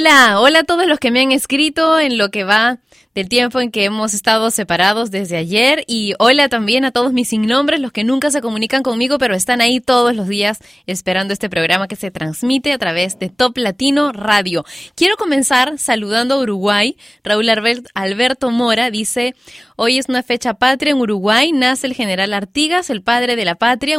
Hola, hola a todos los que me han escrito en lo que va del tiempo en que hemos estado separados desde ayer y hola también a todos mis sin nombres, los que nunca se comunican conmigo pero están ahí todos los días esperando este programa que se transmite a través de Top Latino Radio. Quiero comenzar saludando a Uruguay. Raúl Alberto Mora dice, hoy es una fecha patria en Uruguay, nace el general Artigas, el padre de la patria,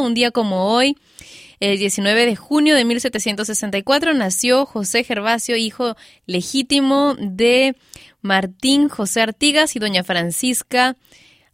un día como hoy. El 19 de junio de 1764 nació José Gervasio, hijo legítimo de Martín José Artigas y doña Francisca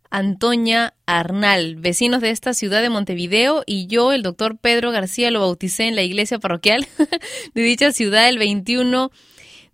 Antonia Arnal, vecinos de esta ciudad de Montevideo, y yo, el doctor Pedro García, lo bauticé en la iglesia parroquial de dicha ciudad el 21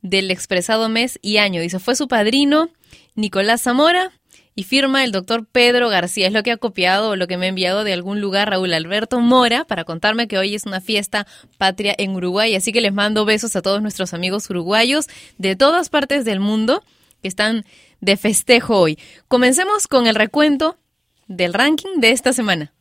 del expresado mes y año. Dice, fue su padrino Nicolás Zamora, y firma el doctor Pedro García. Es lo que ha copiado o lo que me ha enviado de algún lugar Raúl Alberto Mora para contarme que hoy es una fiesta patria en Uruguay. Así que les mando besos a todos nuestros amigos uruguayos de todas partes del mundo que están de festejo hoy. Comencemos con el recuento del ranking de esta semana.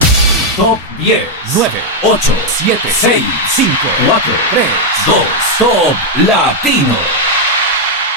Top 10, 9, 8, 7, 6, 5, 4, 3, 2, Top Latino.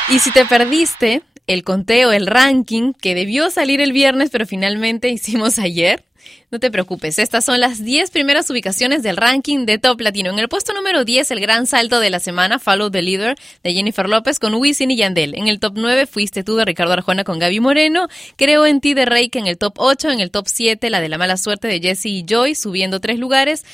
Y si te perdiste el conteo, el ranking que debió salir el viernes, pero finalmente hicimos ayer. No te preocupes, estas son las 10 primeras ubicaciones del ranking de Top Latino. En el puesto número 10, el gran salto de la semana, Follow the Leader, de Jennifer López con Wisin y Yandel. En el top 9, Fuiste tú, de Ricardo Arjona con Gaby Moreno. Creo en ti, de Reik, en el top 8. En el top 7, la de la mala suerte, de Jesse y Joy, subiendo tres lugares.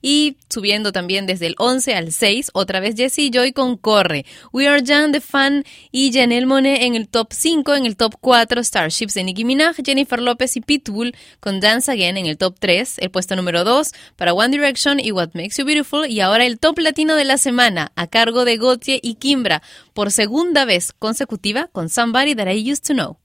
Y subiendo también desde el 11 al 6, otra vez Jesse y Joy con Corre. We Are Jan, de Fan y Janelle Monet en el top 5. En el top 4, Starships de Nicki Minaj, Jennifer López y Pitbull con Dance Again en el top 3, el puesto número 2 para One Direction y What Makes You Beautiful y ahora el top latino de la semana a cargo de Gautier y Kimbra por segunda vez consecutiva con Somebody That I Used to Know.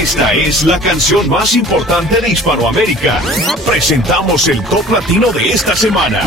Esta es la canción más importante de Hispanoamérica. Presentamos el top latino de esta semana.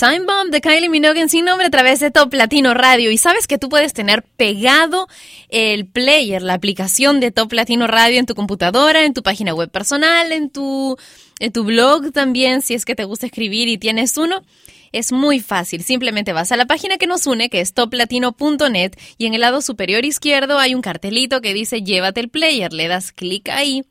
Time Bomb de Kylie Minogue en sin nombre a través de Top Latino Radio. Y sabes que tú puedes tener pegado el player, la aplicación de Top Latino Radio en tu computadora, en tu página web personal, en tu, en tu blog también, si es que te gusta escribir y tienes uno. Es muy fácil, simplemente vas a la página que nos une, que es toplatino.net, y en el lado superior izquierdo hay un cartelito que dice llévate el player, le das clic ahí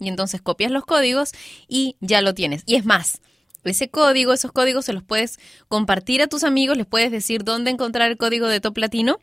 y entonces copias los códigos y ya lo tienes. Y es más, ese código, esos códigos se los puedes compartir a tus amigos, les puedes decir dónde encontrar el código de Top Latino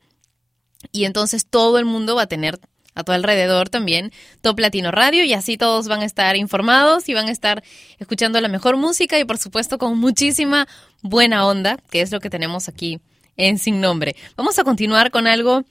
y entonces todo el mundo va a tener a tu alrededor también Top Latino Radio y así todos van a estar informados y van a estar escuchando la mejor música y por supuesto con muchísima buena onda, que es lo que tenemos aquí en Sin Nombre. Vamos a continuar con algo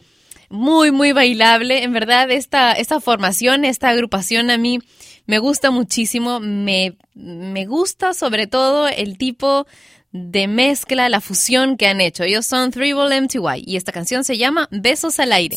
muy, muy bailable. En verdad, esta, esta formación, esta agrupación a mí me gusta muchísimo. Me, me gusta sobre todo el tipo de mezcla, la fusión que han hecho. Ellos son Three Ball MTY y esta canción se llama Besos al aire.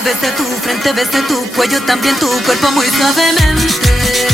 Labios, desde tu frente, desde tu cuello, también tu cuerpo muy suavemente.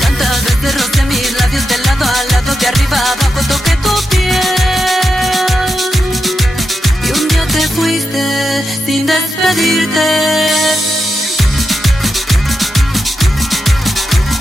Tantas veces roce mis labios de lado a lado, de arriba a abajo, toqué tu piel. Y un día te fuiste sin despedirte.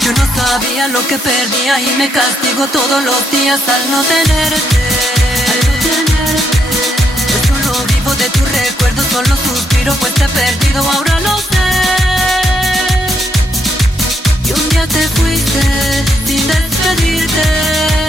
Yo no sabía lo que perdía y me castigo todos los días al no tenerte. Solo suspiro pues te he perdido, ahora lo sé. Y un día te fuiste sin despedirte.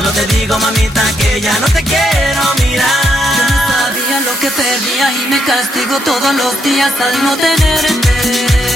Solo te digo, mamita, que ya no te quiero mirar. Yo no sabía lo que perdía y me castigo todos los días al no tenerte.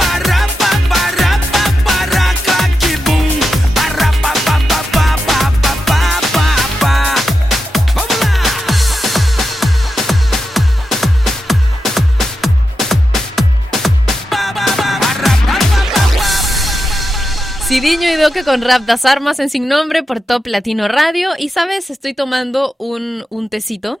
Con Rap das Armas en Sin Nombre por Top Latino Radio. Y sabes, estoy tomando un, un tecito.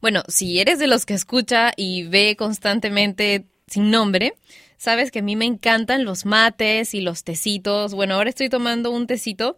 Bueno, si eres de los que escucha y ve constantemente Sin Nombre, sabes que a mí me encantan los mates y los tecitos. Bueno, ahora estoy tomando un tecito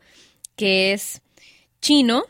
que es chino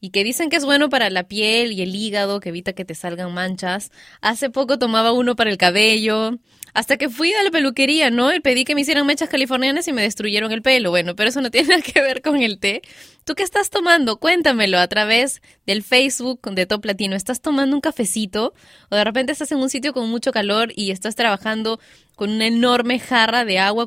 y que dicen que es bueno para la piel y el hígado, que evita que te salgan manchas. Hace poco tomaba uno para el cabello, hasta que fui a la peluquería, ¿no? Y pedí que me hicieran mechas californianas y me destruyeron el pelo. Bueno, pero eso no tiene nada que ver con el té. ¿Tú qué estás tomando? Cuéntamelo a través del Facebook de Top Latino. ¿Estás tomando un cafecito? ¿O de repente estás en un sitio con mucho calor y estás trabajando con una enorme jarra de agua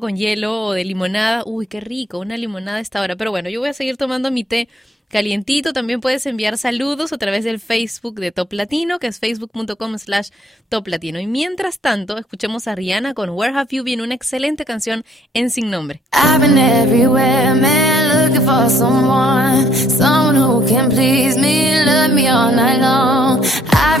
con hielo o de limonada? Uy, qué rico, una limonada a esta hora. Pero bueno, yo voy a seguir tomando mi té calientito. También puedes enviar saludos a través del Facebook de Top Latino, que es facebook.com slash Top Latino. Y mientras tanto, escuchemos a Rihanna con Where Have You Been, una excelente canción en sin nombre. I've been everywhere, man, looking for someone, someone who can please me, love me all night long. I've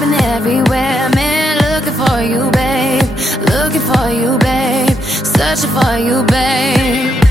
been everywhere, man, looking for you, babe, looking for you, babe, searching for you, babe.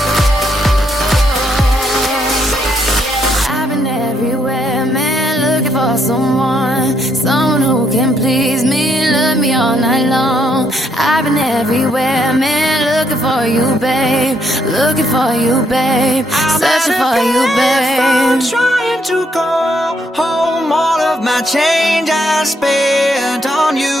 Can please me, love me all night long. I've been everywhere, man, looking for you, babe. Looking for you, babe. Searching for you, babe. trying to call home all of my change I spent on you.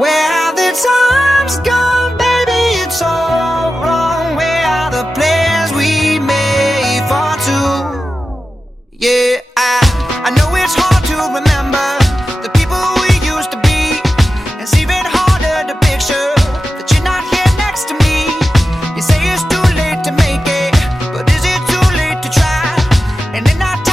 Where have the times gone, baby? It's all wrong. Where are the plans we made for two? Yeah,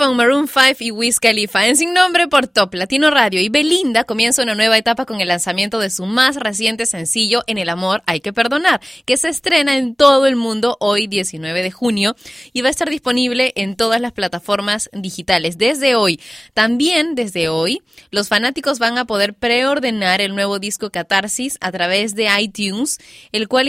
Payphone, Maroon 5 y Wiz Khalifa en Sin Nombre por Top Latino Radio. Y Belinda comienza una nueva etapa con el lanzamiento de su más reciente sencillo En el amor hay que perdonar, que se estrena en todo el mundo hoy 19 de junio y va a estar disponible en todas las plataformas digitales desde hoy. También desde hoy, los fanáticos van a poder preordenar el nuevo disco Catarsis a través de iTunes, el cual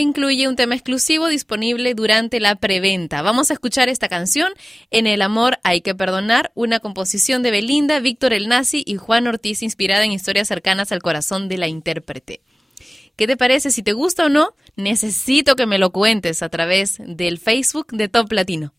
incluye un tema exclusivo disponible durante la preventa. Vamos a escuchar esta canción, En el amor hay que perdonar, una composición de Belinda, Víctor El Nazi y Juan Ortiz inspirada en historias cercanas al corazón de la intérprete. ¿Qué te parece? Si te gusta o no, necesito que me lo cuentes a través del Facebook de Top Latino.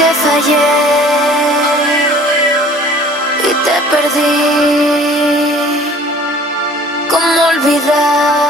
que fallé y te perdí. ¿Cómo olvidar?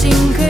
心可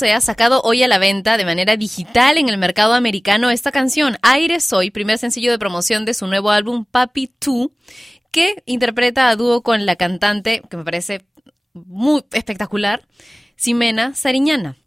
Bosé ha sacado hoy a la venta de manera digital en el mercado americano esta canción, Aire Soy, primer sencillo de promoción de su nuevo álbum Papi 2, que interpreta a dúo con la cantante, que me parece muy espectacular, Ximena Sariñana.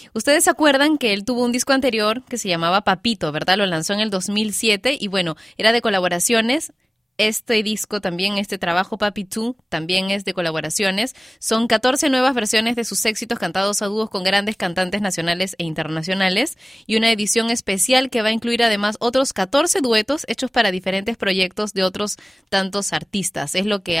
Ustedes se acuerdan que él tuvo un disco anterior que se llamaba Papito, ¿verdad? Lo lanzó en el 2007 y bueno, era de colaboraciones. Este disco también, este trabajo Papi 2, también es de colaboraciones. Son 14 nuevas versiones de sus éxitos cantados a dúos con grandes cantantes nacionales e internacionales y una edición especial que va a incluir además otros 14 duetos hechos para diferentes proyectos de otros tantos artistas. Es lo que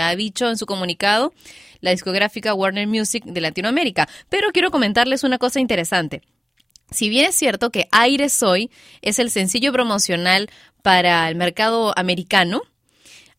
ha dicho en su comunicado la discográfica Warner Music de Latinoamérica. Pero quiero comentarles una cosa interesante. Si bien es cierto que Aire Soy es el sencillo promocional para el mercado americano,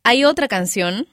hay otra canción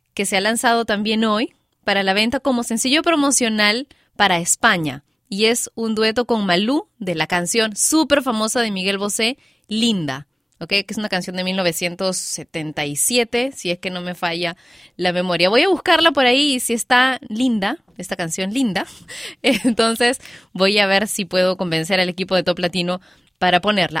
que se ha lanzado también hoy para la venta como sencillo promocional para España y es un dueto con Malú de la canción súper famosa de Miguel Bosé, Linda. ¿ok? Que es una canción de 1977, si es que no me falla la memoria. Voy a buscarla por ahí y si está linda, esta canción linda, entonces voy a ver si puedo convencer al equipo de Top Latino para ponerla.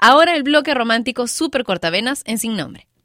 Ahora el bloque romántico súper cortavenas en sin nombre.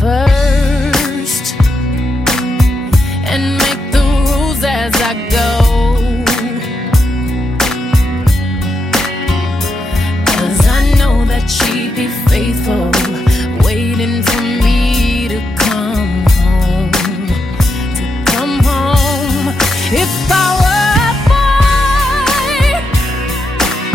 first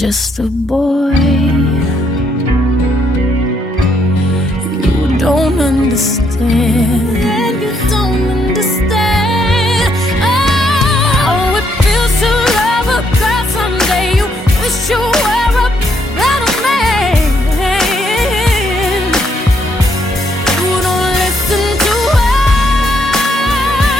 just a boy.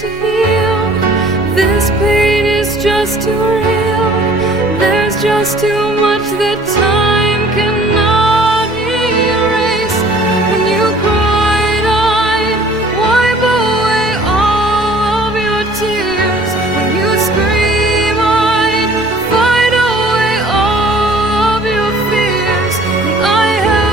to heal. This pain is just too real. There's just too much that time.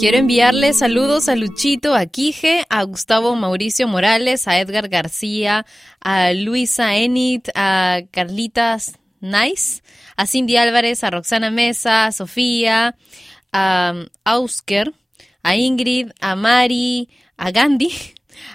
Quiero enviarle saludos a Luchito, a Quije, a Gustavo Mauricio Morales, a Edgar García, a Luisa Enid, a Carlitas Nice, a Cindy Álvarez, a Roxana Mesa, a Sofía, a Ausker, a Ingrid, a Mari, a Gandhi,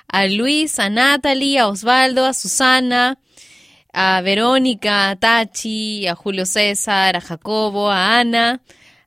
a Luis, a Natalie, a Osvaldo, a Susana, a Verónica, a Tachi, a Julio César, a Jacobo, a Ana,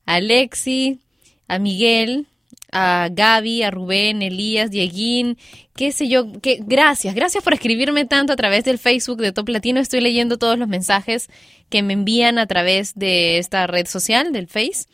a Alexi, a Miguel, a Gaby, a Rubén, Elías, Dieguín, qué sé yo, que gracias, gracias por escribirme tanto a través del Facebook de Top Latino. Estoy leyendo todos los mensajes que me envían a través de esta red social, del Face.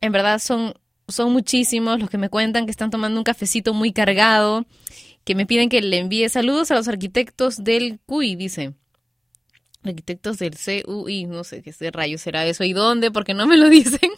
En verdad son, son muchísimos los que me cuentan que están tomando un cafecito muy cargado, que me piden que le envíe saludos a los arquitectos del CUI, dice. Arquitectos del CUI, no sé qué de rayo será eso y dónde, porque no me lo dicen.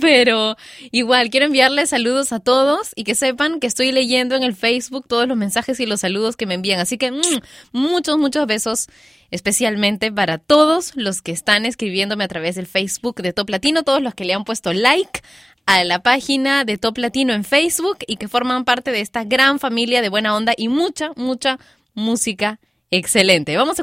Pero igual, quiero enviarles saludos a todos y que sepan que estoy leyendo en el Facebook todos los mensajes y los saludos que me envían. Así que mm, muchos, muchos besos, especialmente para todos los que están escribiéndome a través del Facebook de Top Latino, todos los que le han puesto like a la página de Top Latino en Facebook y que forman parte de esta gran familia de buena onda y mucha, mucha música excelente. Vamos a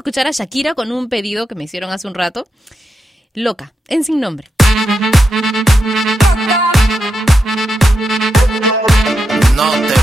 escuchar a Shakira con un pedido que me hicieron hace un rato. Loca, en sin nombre. No te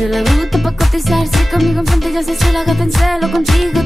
se la bruta pa' cotizarse conmigo enfrente ya se la gata en celo contigo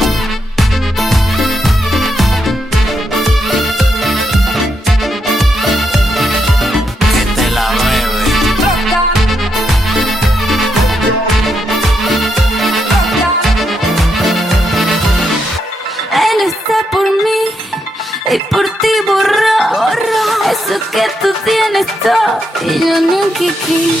y yo ni un kiki.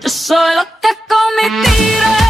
Yo soy loca con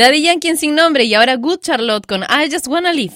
Daddy Yankee Sin Nombre y ahora Good Charlotte con I Just Wanna Live.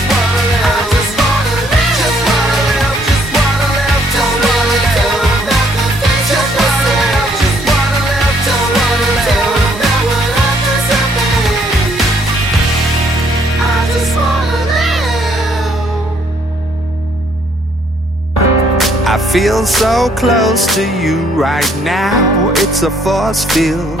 feel so close to you right now. It's a force field.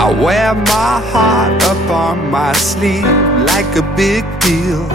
I wear my heart up on my sleeve like a big deal.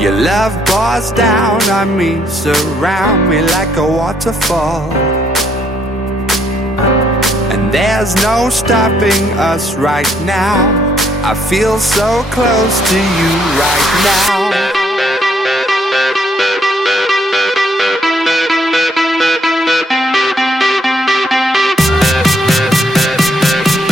Your love bars down on me, surround me like a waterfall. And there's no stopping us right now. I feel so close to you right now.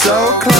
so close.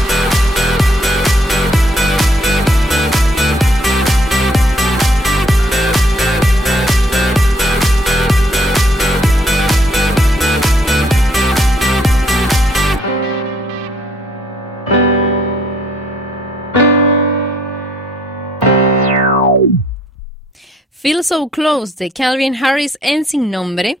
Feel So Close de Calvin Harris en Sin Nombre.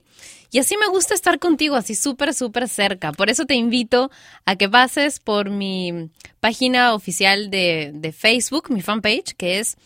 Y así me gusta estar contigo, así súper, súper cerca. Por eso te invito a que pases por mi página oficial de, de Facebook, mi fanpage, que es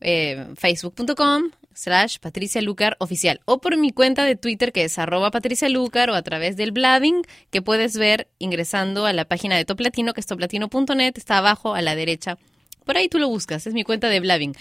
eh, facebook.com slash Patricia Lucar oficial. O por mi cuenta de Twitter, que es arroba Patricia Lucar, o a través del blabbing, que puedes ver ingresando a la página de Top Latino, que es toplatino.net, está abajo a la derecha. Por ahí tú lo buscas, es mi cuenta de blabbing.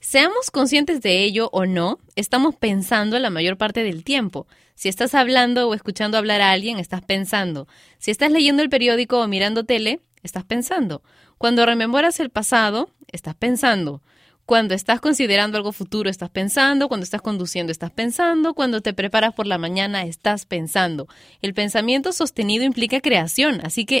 Seamos conscientes de ello o no, estamos pensando la mayor parte del tiempo. Si estás hablando o escuchando hablar a alguien, estás pensando. Si estás leyendo el periódico o mirando tele, estás pensando. Cuando rememoras el pasado, estás pensando. Cuando estás considerando algo futuro, estás pensando. Cuando estás conduciendo, estás pensando. Cuando te preparas por la mañana, estás pensando. El pensamiento sostenido implica creación, así que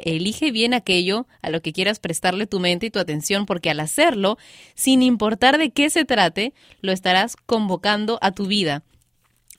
elige bien aquello a lo que quieras prestarle tu mente y tu atención, porque al hacerlo, sin importar de qué se trate, lo estarás convocando a tu vida.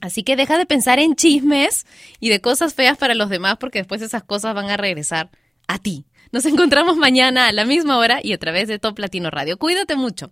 Así que deja de pensar en chismes y de cosas feas para los demás, porque después esas cosas van a regresar a ti. Nos encontramos mañana a la misma hora y a través de Top Latino Radio. Cuídate mucho.